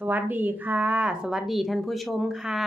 สวัสดีค่ะ สวัสดีท่านผู้ชมค่ะ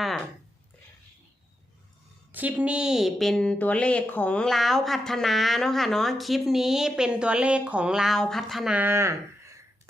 คลิปนี้เป็นตัวเลขของลาวพัฒนาเนาะค่ะเนาะคลิปนี้เป็นตัวเลขของลาวพัฒนา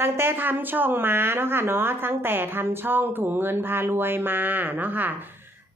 ตั้งแต่ทำช่องมาเนาะค่ะเนาะตั้งแต่ทำช่องถุงเงินพารวยมาเนาะค่ะ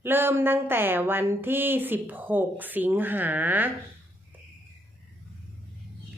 เริ่มตั้งแต่วันที่ 16 สิงหา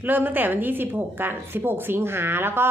เริ่มตั้งแต่วันที่ 16 กัน 16 สิงหาแล้วก็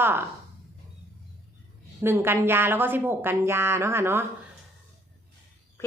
หนึ่งกันยาแล้วก็สิบหกกันยาเนาะค่ะเนาะ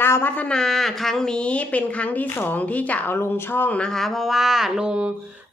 ลาวพัฒนาครั้งนี้เป็นครั้งที่สองที่จะเอาลงช่องนะคะ เพราะว่าลง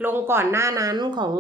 ลงก่อนหน้านั้นของ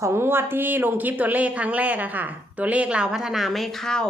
ของงวดที่ลงคลิปตัวเลขครั้งแรกอะค่ะ ตัวเลขลาพัฒนาไม่เข้า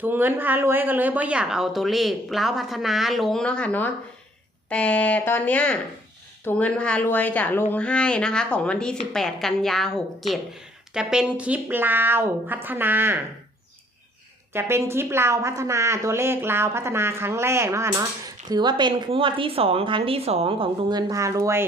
ถุงเงินพารวยก็เลยบ่อยากเอาตัวเลขลาพัฒนาลงเนาะค่ะเนาะแต่ตอนเนี้ยถุงเงินพารวยจะลงให้นะคะ ของวันที่สิบแปดกันยาหกเจ็ด จะเป็นคลิปลาวพัฒนา จะเป็นคลิปลาวพัฒนาตัวเลขลาวพัฒนาครั้งแรกเนาะค่ะเนาะถือว่าเป็นงวดที่สองครั้งที่สองของตุงเงินพารวย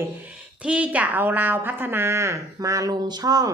ที่จะเอาลาวพัฒนามาลงช่อง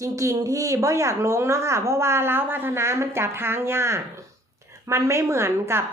จริงๆที่บ่อยากลงเนาะค่ะ เพราะว่าลาวพัฒนามันจับทางยาก มันไม่เหมือนกับ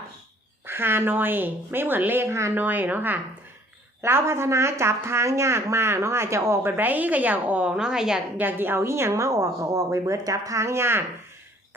ฮานอย ไม่เหมือนเลขฮานอยเนาะค่ะ แล้วพัฒนาจับทางยากมากเนาะค่ะจะออกแบบไรก็อยากออกเนาะค่ะอยากอยากเอาอีหยังมาออกก็ออกไปเบิดจับทางยาก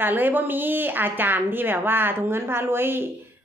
ก็เลยว่ามีอาจารย์ที่แบบว่าถุงเงินพารวย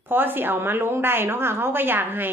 พอสิเอามาลงได้เนาะค่ะเขาก็อยากให้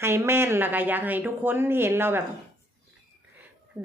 ให้แม่นแล้วก็อยากให้ทุกคนเห็นเราแบบ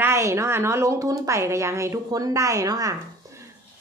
ได้เนาะค่ะเนาะลงทุนไปก็อยากให้ทุกคนได้เนาะค่ะ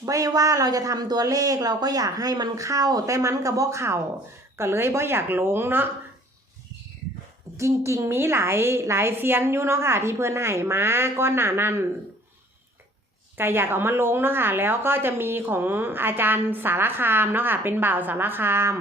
ไม่ว่าเราจะทำตัวเลขเราก็อยากให้มันเข้า แต่มันก็บ่เข้าก็เลยบ่อยากลงเนาะ จริง ๆ มีหลายหลายเซียนอยู่เนาะค่ะ ที่เพื่อนให้มาก้อนหนานั่นก็อยากเอามาลงเนาะค่ะ แล้วก็จะมีของอาจารย์สารคามเนาะค่ะ เป็นบ่าวสารคาม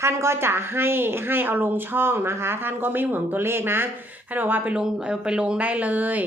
ท่านก็จะให้ให้เอาลงช่องนะคะ ท่านก็ไม่ห่วงตัวเลขนะ ท่านบอกว่าไปลงเอาไปลงได้เลย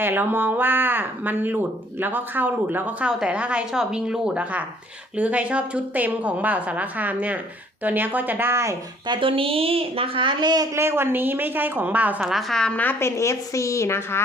แต่เรามองว่ามันหลุดแล้วก็เข้าหลุดแล้วก็เข้าแต่ถ้าใครชอบวิ่งลุดอะค่ะ หรือใครชอบชุดเต็มของบ่าวสารคามเนี่ย ตัวเนี้ยก็จะได้ แต่ตัวนี้นะคะเลขเลขวันนี้ไม่ใช่ของบ่าวสารคามนะเป็น FC นะคะ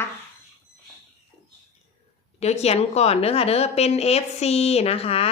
เดี๋ยวเขียนก่อนเด้อค่ะเด้อเป็น FC นะคะ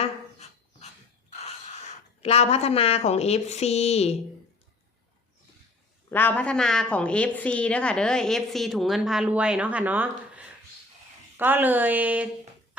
ลาวพัฒนาของ FC ลาวพัฒนาของ FC เด้อค่ะเด้อ FC ถุงเงินพารวยเนาะค่ะเนาะก็เลย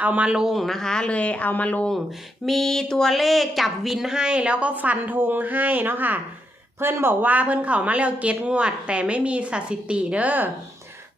เอามาลงนะคะ เลยเอามาลง มีตัวเลขจับวินให้แล้วก็ฟันธงให้เนาะค่ะ เพื่อนบอกว่าเพื่อนเขามาแล้วเก็ตงวด แต่ไม่มีสถิติเด้อ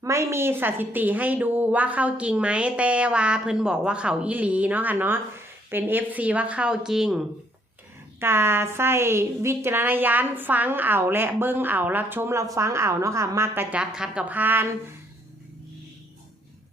ไม่มีสถิติให้ดูว่าเข้าจริงไหมแต่ว่าเพื่อนบอกว่าเขาอีหลีเนาะค่ะเนาะเป็น FC ว่าเข้าจริง กาใส่วิจารณญาณฟังเอาและเบิ้งเอารับชมรับฟังเอาเนาะค่ะมากกระจัดขัดกับพาน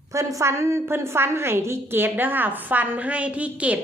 เพิ่นฟันเพิ่นฟันให้ที่เกตเด้อค่ะ ฟันให้ที่เกต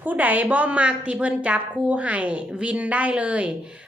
ผู้ใดบ่มักที่เพิ่นจับคู่ให้วินได้เลย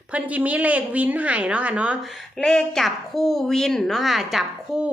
เพิ่นจะมีเลขวินให้เนาะค่ะเนาะเลขจับคู่วินเนาะค่ะจับคู่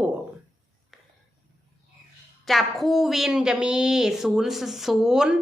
จับคู่วินจะมีศูนย์ศูนย์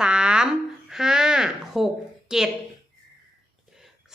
สามห้าหกเจ็ด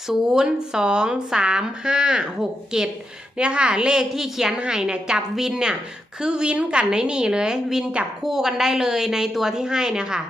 ศูนย์สองสามห้าหกเจ็ดเนี่ยค่ะ เลขที่เขียนให้เนี่ยจับวินเนี่ย คือวินกันในนี่เลย วินจับคู่กันได้เลยในตัวที่ให้เนี่ยค่ะ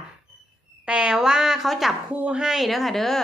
แต่ว่าเขาจับคู่ให้เด้อค่ะเด้อ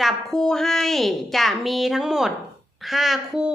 จับคู่ให้จะมีทั้งหมดห้าคู่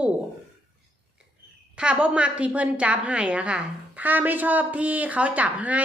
ถ้าบ่มักที่เพิ่นจับให้อะค่ะ ถ้าไม่ชอบที่เขาจับให้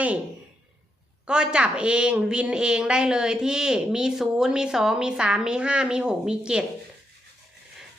ก็จับเองวินเองได้เลยที่มีศูนย์มีสองมีสามมีห้ามีหกมีเจ็ด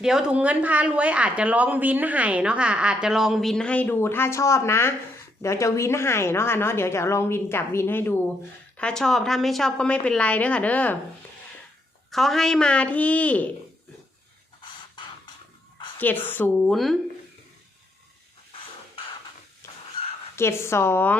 เดี๋ยวถุงเงินพารวยอาจจะลองวินให้เนาะค่ะ อาจจะลองวินให้ดูถ้าชอบนะ เดี๋ยวจะวินให้เนาะค่ะเนาะเดี๋ยวจะลองวินจับวินให้ดู ถ้าชอบถ้าไม่ชอบก็ไม่เป็นไรเด้อค่ะ เด้อเขาให้มาที่เจ็ดศูนย์เจ็ดสอง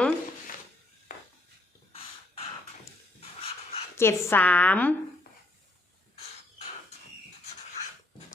เจ็ดสาม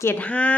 เจ็ดห้า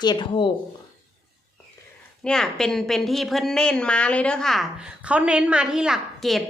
เจ็ดหกเนี่ยเป็นเป็นที่เพิ่นเน้นมาเลยเด้อค่ะ เขาเน้นมาที่หลักเกต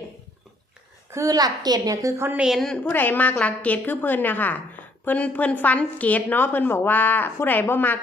คือหลักเกตเนี่ยคือเขาเน้นผู้ใดมากหลักเกตคือเพิ่นเนี่ยค่ะ เพิ่นเพิ่นฟันเกตเนาะเพิ่นบอกว่าผู้ใดบ่มัก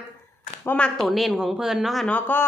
ว่มักตัวเน้นของเพิ่นเนาะค่ะเนาะก็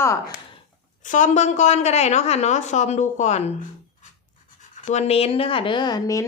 ซ้อมเบื้องก่อนก็ได้เนาะค่ะเนาะซ้อมดูก่อน ตัวเน้นเด้อค่ะ เด้อเน้น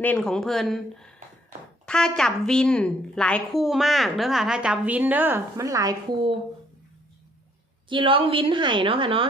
เน้นของเพลินถ้าจับวินหลายคู่มากเด้อค่ะ ถ้าจับวินเด้อมันหลายคู่จีร้องวินไห่เนาะค่ะเนาะ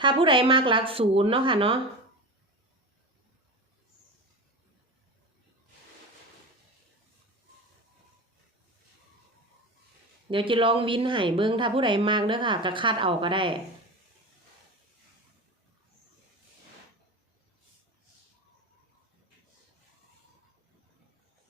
ถ้าผู้ใดมากหลักศูนย์เนาะค่ะเนาะ เดี๋ยวจะลองวินให้เบิ้งถ้าผู้ใดมากเด้อค่ะก็คาดเอาก็ได้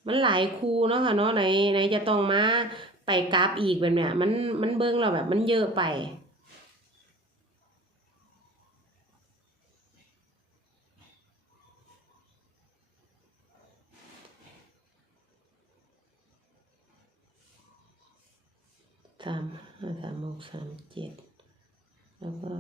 มันหลายคูเนาะค่ะเนาะไหนไหนจะต้องมาไปกราฟอีกแบบเนี้ยมันมันเบิ้งเราแบบมันเยอะไป สามห้าสามหกสามเจ็ดแล้วก็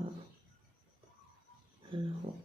ห้าหก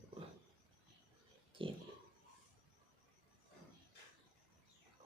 เจ็ด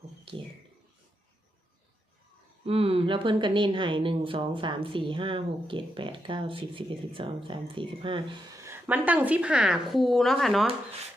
หกเจ็ดอืม แล้วเพิ่นก็เน้นให้หนึ่งสองสามสี่ห้าหกเจ็ดแปดเก้าสิบสิบเอ็ดสิบสองสามสี่สิบห้ามันตั้งสิบห้าคูเนาะค่ะเนาะ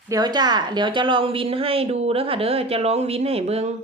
เดี๋ยวจะเดี๋ยวจะลองวินให้ดูเด้อค่ะ เด้อจะลองวินให้เบิ่งถ้าผู้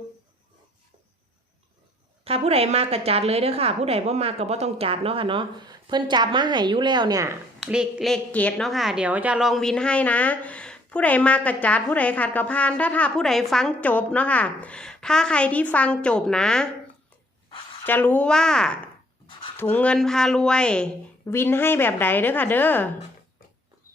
ใดมากกระจัดเลยเด้อค่ะ ผู้ใดบ่มากก็บ่ต้องจัดเนาะค่ะเนาะเพิ่นจับมาให้อยู่แล้วเนี่ย เลขเลขเกตเนาะค่ะ เดี๋ยวจะลองวินให้นะ ผู้ใดมากกระจัดผู้ใดขาดกระพานถ้าถ้าผู้ใดฟังจบเนาะค่ะ ถ้าใครที่ฟังจบนะ จะรู้ว่าถุงเงินพารวย วินให้แบบใดเด้อค่ะ เด้อ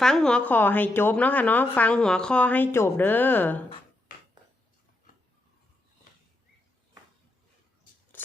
ฟังหัวข้อให้จบเนาะค่ะเนาะฟังหัวข้อให้จบเด้อ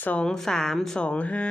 สองสามสองห้า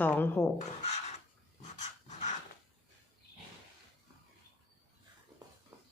สองหก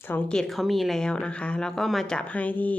สองเกตเขามีแล้วนะคะ แล้วก็มาจับให้ที่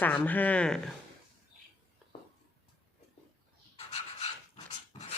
สามห้า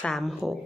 สามหก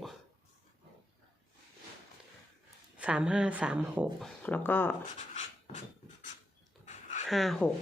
สามห้าสามหกแล้วก็ห้าหก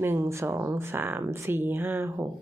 หนึ่งสองสามสี่ห้าหก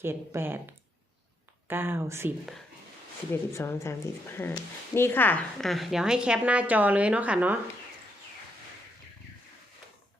เจ็ดแปดเก้าสิบสิบเอ็ดสิบสองสามสี่สิบห้านี่ค่ะ อะ เดี๋ยวให้แคปหน้าจอเลยเนาะค่ะเนาะ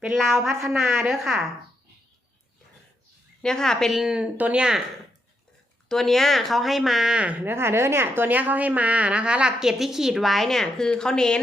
เป็นลาวพัฒนาเด้อค่ะ เนี่ยค่ะ เป็นตัวเนี้ย ตัวเนี้ยเขาให้มาเด้อค่ะเด้อเนี่ยตัวเนี้ยเขาให้มานะคะ หลักเกตที่ขีดไว้เนี่ยคือเขาเน้น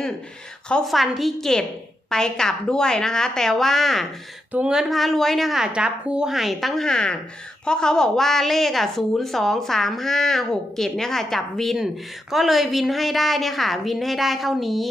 เขาฟันที่เกตไปกลับด้วยนะคะ แต่ว่าถุงเงินพารวยเนี่ยค่ะจับคู่ไห่ตั้งหากเพราะเขาบอกว่าเลขอะศูนย์สองสามห้าหกเกตเนี่ยค่ะ จับวิน ก็เลยวินให้ได้เนี่ยค่ะ วินให้ได้เท่านี้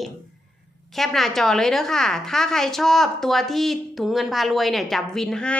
แคปหน้าจอเลยเด้อค่ะ ถ้าใครชอบตัวที่ถุงเงินพารวยเนี่ยจับวินให้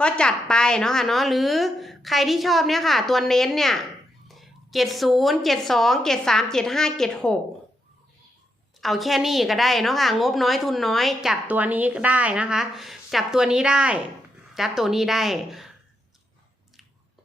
ก็จัดไปเนาะค่ะเนาะหรือใครที่ชอบเนี่ยค่ะ ตัวเน้นเนี่ยเจ็ดศูนย์เจ็ดสองเจ็ดสามเจ็ดห้าเจ็ดหกเอาแค่นี้ก็ได้เนาะค่ะ งบน้อยทุนน้อย จับตัวนี้ได้นะคะ จับตัวนี้ได้ จับตัวนี้ได้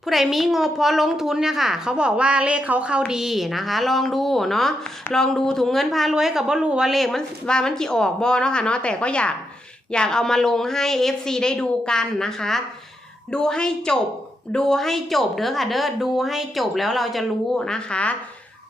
ผู้ใดมีงบพอลงทุนเนี่ยค่ะ เขาบอกว่าเลขเขาเข้าดีนะคะ ลองดูเนาะลองดูถุงเงินพารวยกับบ่รู้ว่าเลขมันว่ามันจีออกบ่เนาะค่ะเนาะแต่ก็อยาก อยากเอามาลงให้ FC ได้ดูกันนะคะ ดูให้จบ ดูให้จบเด้อค่ะเด้อดูให้จบแล้วเราจะรู้นะคะ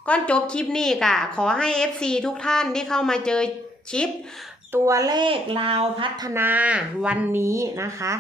ก่อนจบคลิปนี้ก่ะ ขอให้ FC ทุกท่านที่เข้ามาเจอชิป ตัวเลขลาวพัฒนาวันนี้นะคะ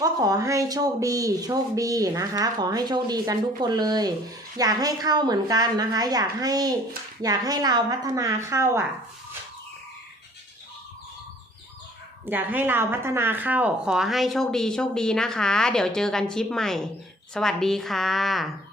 ก็ขอให้โชคดี โชคดีนะคะ ขอให้โชคดีกันทุกคนเลย อยากให้เข้าเหมือนกันนะคะ อยากให้อยากให้ลาวพัฒนาเข้าอะ อยากให้เราพัฒนาเข้าขอให้โชคดีโชคดีนะคะ เดี๋ยวเจอกันชิปใหม่ สวัสดีค่ะ